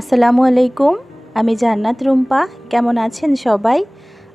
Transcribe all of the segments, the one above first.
আসসালামু আলাইকুম। আমি জান্নাত রুম্পা। কেমন আছেন সবাই?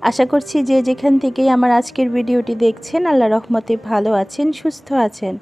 আশা করছি যে যেখান থেকেই আমার আজকের ভিডিওটি দেখছেন আল্লাহ রহমতে ভালো আছেন, সুস্থ আছেন।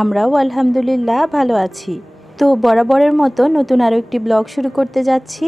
আমরাও আলহামদুলিল্লাহ ভালো আছি। তো বরাবরের মতো নতুন আরও একটি ব্লগ শুরু করতে যাচ্ছি।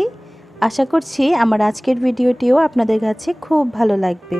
আশা করছি আমার আজকের ভিডিওটিও আপনাদের কাছে খুব ভালো লাগবে।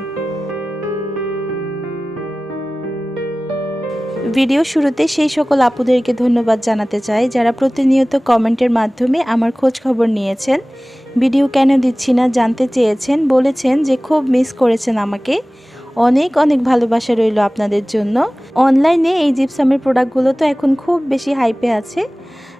ভিডিও শুরুতে সেই সকল আপুদেরকে ধন্যবাদ জানাতে চাই, যারা প্রতিনিয়ত কমেন্টের মাধ্যমে আমার খোঁজ খবর নিয়েছেন। ভিডিও কেন দিচ্ছি না, জানতে চেয়েছেন, বলেছেন যে খুব মিস করেছেন আমাকে। অনেক অনেক ভালোবাসা রইল আপনাদের জন্য। অনলাইনে এই জিপসামের প্রোডাক্টগুলো তো এখন খুব বেশি হাইপে আছে।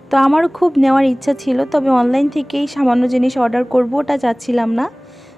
তো আমারও খুব নেওয়ার ইচ্ছা ছিল, তবে অনলাইন থেকেই সামান্য জিনিস অর্ডার করব, ওটা চাচ্ছিলাম না।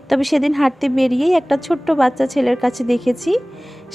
তবে সেদিন হাঁটতে বেরিয়েই একটা ছোট্ট বাচ্চা ছেলের কাছে দেখেছি।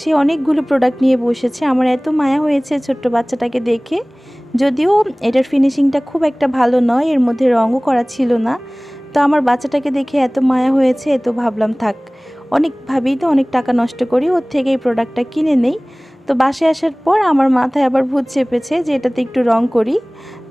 সে অনেকগুলো প্রোডাক্ট নিয়ে বসেছে। আমার এত মায়া হয়েছে ছোট্ট বাচ্চাটাকে দেখে। যদিও এটার ফিনিশিংটা খুব একটা ভালো নয়, এর মধ্যে রঙও করা ছিল না। তো আমার বাচ্চাটাকে দেখে এত মায়া হয়েছে, এত ভাবলাম থাক। অনেকভাবেই তো অনেক টাকা নষ্ট করি, ওর থেকে এই প্রোডাক্টটা কিনে নেই। তো বাসে আসার পর আমার মাথায় আবার ভূত চেপেছে যে এটাতে একটু রং করি।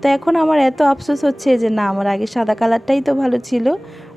তো এখন আমার এত আফসোস হচ্ছে যে না, আমার আগে সাদা কালারটাই তো ভালো ছিল।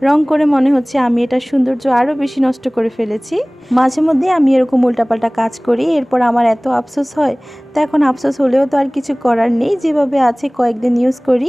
রং করে মনে হচ্ছে আমি এটা সৌন্দর্য আরও বেশি নষ্ট করে ফেলেছি। মাঝে মধ্যে আমি এরকম উল্টাপাল্টা কাজ করি, এরপর আমার এত আফসোস হয়। তো এখন আফসোস হলেও তো আর কিছু করার নেই। যেভাবে আছে কয়েকদিন ইউজ করি।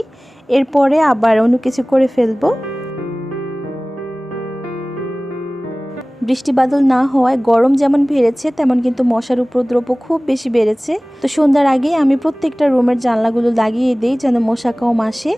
এরপরে আবার অন্য কিছু করে ফেলব। বৃষ্টি বাদল না হওয়ায় গরম যেমন বেড়েছে, তেমন কিন্তু মশার উপদ্রবও খুব বেশি বেড়েছে। তো সন্ধ্যার আগে আমি প্রত্যেকটা রুমের জানলাগুলো লাগিয়ে দিই যেন মশা কম আসে।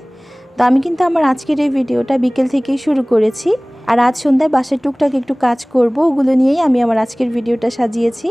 তো আমি কিন্তু আমার আজকের এই ভিডিওটা বিকেল থেকেই শুরু করেছি। আর আজ সন্ধ্যায় বাসায় টুকটাক একটু কাজ করব, ওগুলো নিয়েই আমি আমার আজকের ভিডিওটা সাজিয়েছি।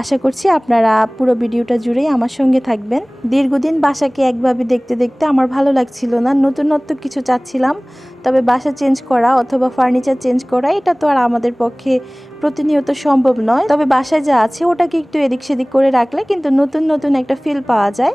আশা করছি আপনারা পুরো ভিডিওটা জুড়েই আমার সঙ্গে থাকবেন। দীর্ঘদিন বাসাকে একভাবে দেখতে দেখতে আমার ভালো লাগছিল না, নতুনত্ব কিছু চাচ্ছিলাম, তবে বাসা চেঞ্জ করা অথবা ফার্নিচার চেঞ্জ করা, এটা তো আর আমাদের পক্ষে প্রতিনিয়ত সম্ভব নয়। তবে বাসায় যা আছে, ওটাকে একটু এদিক সেদিক করে রাখলে কিন্তু নতুন নতুন একটা ফিল পাওয়া যায়।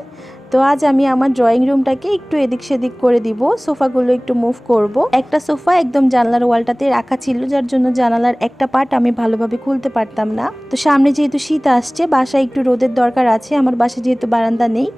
তো আজ আমি আমার ড্রয়িং রুমটাকে একটু এদিক সেদিক করে দিব, সোফাগুলো একটু মুভ করব। একটা সোফা একদম জানলার ওয়ালটাতে রাখা ছিল, যার জন্য জানালার একটা পার্ট আমি ভালোভাবে খুলতে পারতাম না। তো সামনে যেহেতু শীত আসছে, বাসায় একটু রোদের দরকার আছে, আমার বাসায় যেহেতু বারান্দা নেই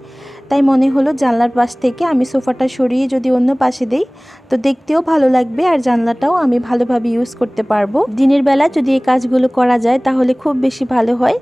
তাই মনে হলো জানলার পাশ থেকে আমি সোফাটা সরিয়ে যদি অন্য পাশে দেই, তো দেখতেও ভালো লাগবে আর জানলাটাও আমি ভালোভাবে ইউজ করতে পারব। দিনের বেলা যদি এই কাজগুলো করা যায়, তাহলে খুব বেশি ভালো হয়।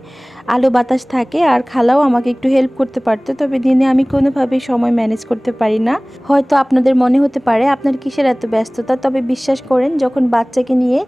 আলো বাতাস থাকে আর খালাও আমাকে একটু হেল্প করতে পারতো, তবে দিনে আমি কোনোভাবেই সময় ম্যানেজ করতে পারি না। হয়তো আপনাদের মনে হতে পারে, আপনার কিসের এত ব্যস্ততা? তবে বিশ্বাস করেন, যখন বাচ্চাকে নিয়ে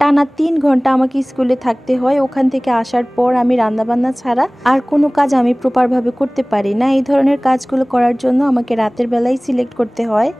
টানা তিন ঘণ্টা আমাকে স্কুলে থাকতে হয়। ওখান থেকে আসার পর আমি রান্নাবান্না ছাড়া আর কোনো কাজ আমি প্রপারভাবে করতে পারি না। এই ধরনের কাজগুলো করার জন্য আমাকে রাতের বেলায় সিলেক্ট করতে হয়।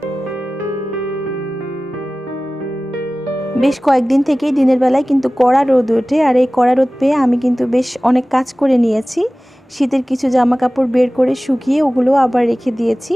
বেশ কয়েকদিন থেকেই দিনের বেলায় কিন্তু কড়া রোদ ওঠে আর এই কড়া রোদ পেয়ে আমি কিন্তু বেশ অনেক কাজ করে নিয়েছি। শীতের কিছু জামা কাপড় বের করে শুকিয়ে ওগুলো আবার রেখে দিয়েছি।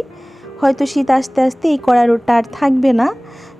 হয়তো শীত আস্তে আস্তে এই কড়া রোদটা আর থাকবে না।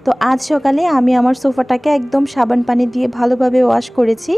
তো আজ সকালে আমি আমার সোফাটাকে একদম সাবান পানি দিয়ে ভালোভাবে ওয়াশ করেছি।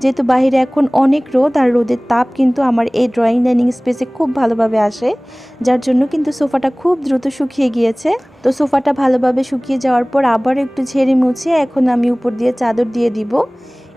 যেহেতু বাহিরে এখন অনেক রোদ আর রোদের তাপ কিন্তু আমার এই ড্রয়িং ডাইনিং স্পেসে খুব ভালোভাবে আসে, যার জন্য কিন্তু সোফাটা খুব দ্রুত শুকিয়ে গিয়েছে। তো সোফাটা ভালোভাবে শুকিয়ে যাওয়ার পর আবার একটু ঝেড়ে মুছে এখন আমি উপর দিয়ে চাদর দিয়ে দিব।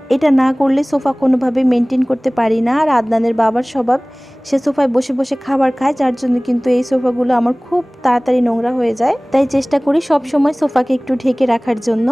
এটা না করলে সোফা কোনোভাবে মেনটেন করতে পারি না। আর আদনানের বাবার স্বভাব, সে সোফায় বসে বসে খাবার খায়, যার জন্য কিন্তু এই সোফাগুলো আমার খুব তাড়াতাড়ি নোংরা হয়ে যায়। তাই চেষ্টা করি সব সময় সোফাকে একটু ঢেকে রাখার জন্য।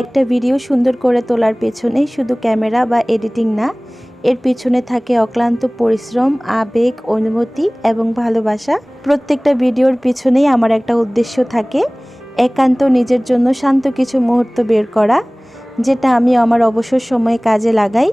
একটা ভিডিও সুন্দর করে তোলার পেছনে শুধু ক্যামেরা বা এডিটিং না, এর পেছনে থাকে অক্লান্ত পরিশ্রম, আবেগ, অনুভূতি এবং ভালোবাসা। প্রত্যেকটা ভিডিওর পেছনেই আমার একটা উদ্দেশ্য থাকে। একান্ত নিজের জন্য শান্ত কিছু মুহূর্ত বের করা, যেটা আমি আমার অবসর সময়ে কাজে লাগাই।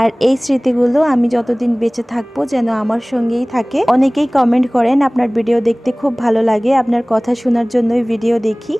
আর এই স্মৃতিগুলো আমি যতদিন বেঁচে থাকব যেন আমার সঙ্গেই থাকে। অনেকেই কমেন্ট করেন, আপনার ভিডিও দেখতে খুব ভালো লাগে, আপনার কথা শোনার জন্যই ভিডিও দেখি।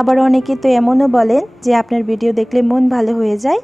আবার অনেকে তো এমনও বলেন যে, আপনার ভিডিও দেখলে মন ভালো হয়ে যায়।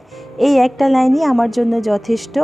এই একটা লাইনই আমার জন্য যথেষ্ট।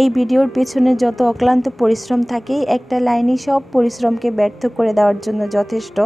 এই ভিডিওর পেছনে যত অক্লান্ত পরিশ্রম থাকে একটা লাইনই সব পরিশ্রমকে ব্যর্থ করে দেওয়ার জন্য যথেষ্ট।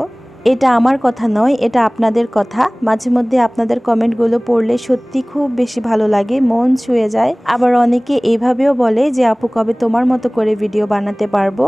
এটা আমার কথা নয়, এটা আপনাদের কথা। মাঝে মধ্যে আপনাদের কমেন্টগুলো পড়লে সত্যি খুব বেশি ভালো লাগে, মন ছুঁয়ে যায়। আবার অনেকে এইভাবেও বলে যে, আপু, কবে তোমার মতো করে ভিডিও বানাতে পারব?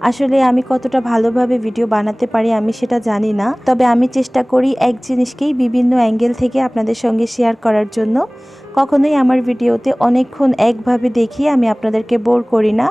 আসলে আমি কতটা ভালোভাবে ভিডিও বানাতে পারি আমি সেটা জানি না। তবে আমি চেষ্টা করি এক জিনিসকেই বিভিন্ন অ্যাঙ্গেল থেকে আপনাদের সঙ্গে শেয়ার করার জন্য। কখনোই আমার ভিডিওতে অনেকক্ষণ একভাবে দেখি আমি আপনাদেরকে বোর করি না।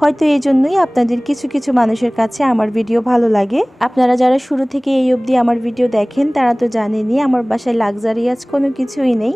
হয়তো এই জন্যই আপনাদের কিছু কিছু মানুষের কাছে আমার ভিডিও ভালো লাগে। আপনারা যারা শুরু থেকে এই অবধি আমার ভিডিও দেখেন, তারা তো জানেনই আমার বাসায় লাক্সারিয়াস কোনো কিছুই নেই।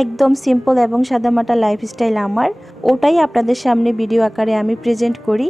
একদম সিম্পল এবং সাদামাটা লাইফস্টাইল আমার। ওটাই আপনাদের সামনে ভিডিও আকারে আমি প্রেজেন্ট করি।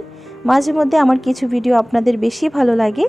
মাঝে মধ্যে আমার কিছু ভিডিও আপনাদের বেশি ভালো লাগে,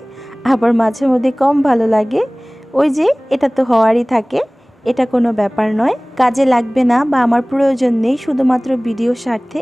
আবার মাঝে মধ্যে কম ভালো লাগে। ওই যে, এটা তো হওয়ারই থাকে। এটা কোনো ব্যাপার নয়। কাজে লাগবে না বা আমার প্রয়োজন নেই শুধুমাত্র ভিডিও স্বার্থে।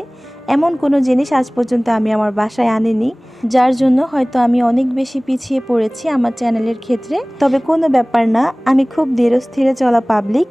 এমন কোনো জিনিস আজ পর্যন্ত আমি আমার বাসায় আনিনি, যার জন্য হয়তো আমি অনেক বেশি পিছিয়ে পড়েছি আমার চ্যানেলের ক্ষেত্রে। তবে কোনো ব্যাপার না, আমি খুব ধীরস্থিরে চলা পাবলিক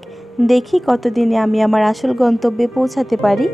দেখি কতদিনে আমি আমার আসল গন্তব্যে পৌঁছাতে পারি।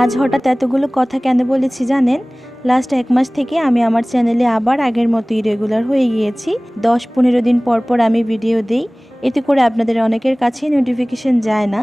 আজ হঠাৎ এতগুলো কথা কেন বলেছি জানেন? লাস্ট এক মাস থেকে আমি আমার চ্যানেলে আবার আগের মতোই রেগুলার হয়ে গিয়েছি। দশ পনেরো দিন পর পর আমি ভিডিও দিই। এতে করে আপনাদের অনেকের কাছেই নোটিফিকেশন যায় না।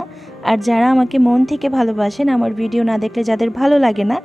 আর যারা আমাকে মন থেকে ভালোবাসেন, আমার ভিডিও না দেখলে যাদের ভালো লাগে না,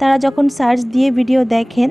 তারা যখন সার্চ দিয়ে ভিডিও দেখেন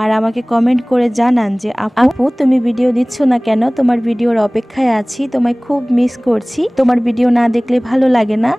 আর আমাকে কমেন্ট করে জানান যে, আপু তুমি ভিডিও দিচ্ছ না কেন? তোমার ভিডিওর অপেক্ষায় আছি, তোমায় খুব মিস করছি। তোমার ভিডিও না দেখলে ভালো লাগে না।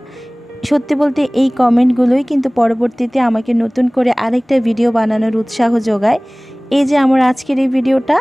সত্যি বলতে এই কমেন্টগুলোই কিন্তু পরবর্তীতে আমাকে নতুন করে আরেকটা ভিডিও বানানোর উৎসাহ যোগায়। এই যে আমার আজকের এই ভিডিওটা,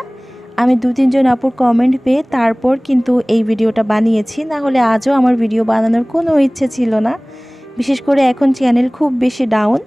আমি দু তিনজন আপুর কমেন্ট পেয়ে তারপর কিন্তু এই ভিডিওটা বানিয়েছি। না হলে আজও আমার ভিডিও বানানোর কোনো ইচ্ছে ছিল না। বিশেষ করে এখন চ্যানেল খুব বেশি ডাউন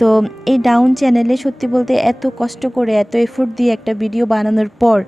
তো এই ডাউন চ্যানেলে সত্যি বলতে এত কষ্ট করে, এত এফোর্ট দিয়ে একটা ভিডিও বানানোর পর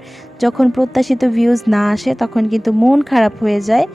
যখন প্রত্যাশিত ভিউজ না আসে, তখন কিন্তু মন খারাপ হয়ে যায়।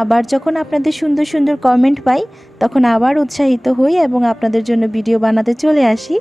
আবার যখন আপনাদের সুন্দর সুন্দর কমেন্ট পাই, তখন আবার উৎসাহিত হই এবং আপনাদের জন্য ভিডিও বানাতে চলে আসি।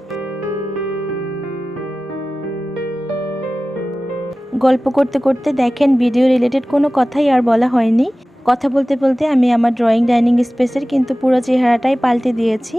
গল্প করতে করতে দেখেন ভিডিও রিলেটেড কোনো কথাই আর বলা হয়নি। কথা বলতে বলতে আমি আমার ড্রয়িং ডাইনিং স্পেসের কিন্তু পুরো চেহারাটাই পাল্টে দিয়েছি।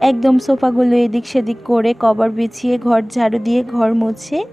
একদম সোফাগুলো এদিক সেদিক করে কভার বিছিয়ে, ঘর ঝাড়ু দিয়ে ঘর মুছে।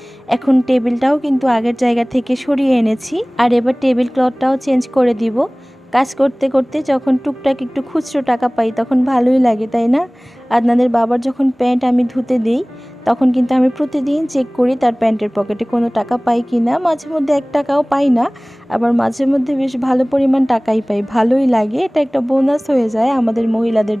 এখন টেবিলটাও কিন্তু আগের জায়গা থেকে সরিয়ে এনেছি। আর এবার টেবিল ক্লথটাও চেঞ্জ করে দিব। কাজ করতে করতে যখন টুকটাক একটু খুচরো টাকা পাই তখন ভালোই লাগে, তাই না? আপনাদের বাবার যখন প্যান্ট আমি ধুতে দিই, তখন কিন্তু আমি প্রতিদিন চেক করি তার প্যান্টের পকেটে কোনো টাকা পাই কি না। মাঝে মধ্যে এক টাকাও পাই না, আবার মাঝে মধ্যে বেশ ভালো পরিমাণ টাকাই পাই। ভালোই লাগে, এটা একটা বোনাস হয়ে যায় আমাদের মহিলাদের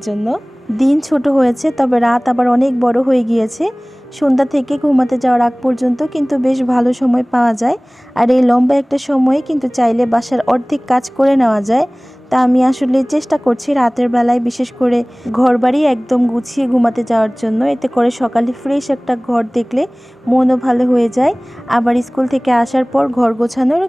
জন্য। দিন ছোট হয়েছে, তবে রাত আবার অনেক বড় হয়ে গিয়েছে। সন্ধ্যা থেকে ঘুমাতে যাওয়ার আগ পর্যন্ত কিন্তু বেশ ভালো সময় পাওয়া যায়। আর এই লম্বা একটা সময়ে কিন্তু চাইলে বাসার অর্ধেক কাজ করে নেওয়া যায়। তা আমি আসলে চেষ্টা করছি রাতের বেলায় বিশেষ করে ঘর বাড়ি একদম গুছিয়ে ঘুমাতে যাওয়ার জন্য। এতে করে সকালে ফ্রেশ একটা ঘর দেখলে মনও ভালো হয়ে যায়। আবার স্কুল থেকে আসার পর ঘর গোছানোরও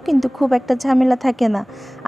কিন্তু খুব একটা ঝামেলা থাকে না।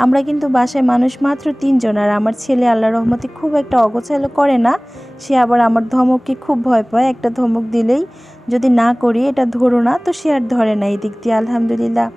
আমরা কিন্তু বাসায় মানুষ মাত্র তিনজন, আর আমার ছেলে আল্লাহ রহমতে খুব একটা অগোছালো করে না। সে আবার আমার ধমককে খুব ভয় পায়। একটা ধমক দিলেই যদি না করি এটা ধরো না, তো সে আর ধরে না এই দিক দিয়ে। আলহামদুলিল্লাহ।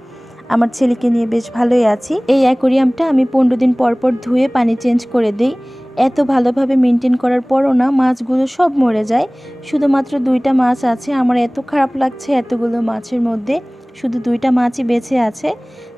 আমার ছেলেকে নিয়ে বেশ ভালোই আছি। এই অ্যাকোরিয়ামটা আমি পনেরো দিন পর পর ধুয়ে পানি চেঞ্জ করে দিই। এত ভালোভাবে মেনটেন করার পরও না মাছগুলো সব মরে যায়। শুধুমাত্র দুইটা মাছ আছে, আমার এত খারাপ লাগছে এতগুলো মাছের মধ্যে। শুধু দুইটা মাছই বেঁচে আছে।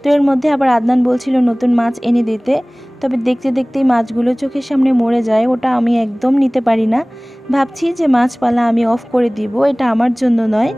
তো এর মধ্যে আবার আদনান বলছিল নতুন মাছ এনে দিতে। তবে দেখতে দেখতেই মাছগুলো চোখের সামনে মরে যায়, ওটা আমি একদম নিতে পারি না। ভাবছি যে মাছপালা আমি অফ করে দিব, এটা আমার জন্য নয়।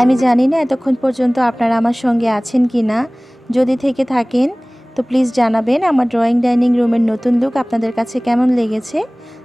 আমি জানি না এতক্ষণ পর্যন্ত আপনারা আমার সঙ্গে আছেন কি না। যদি থেকে থাকেন, তো প্লিজ জানাবেন আমার ড্রয়িং ডাইনিং রুমের নতুন লুক আপনাদের কাছে কেমন লেগেছে।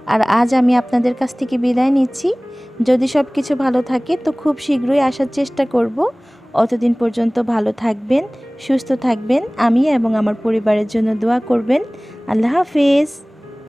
আর আজ আমি আপনাদের কাছ থেকে বিদায় নিচ্ছি। যদি সব কিছু ভালো থাকে, তো খুব শীঘ্রই আসার চেষ্টা করব। অতদিন পর্যন্ত ভালো থাকবেন, সুস্থ থাকবেন, আমি এবং আমার পরিবারের জন্য দোয়া করবেন। আল্লাহ হাফেজ।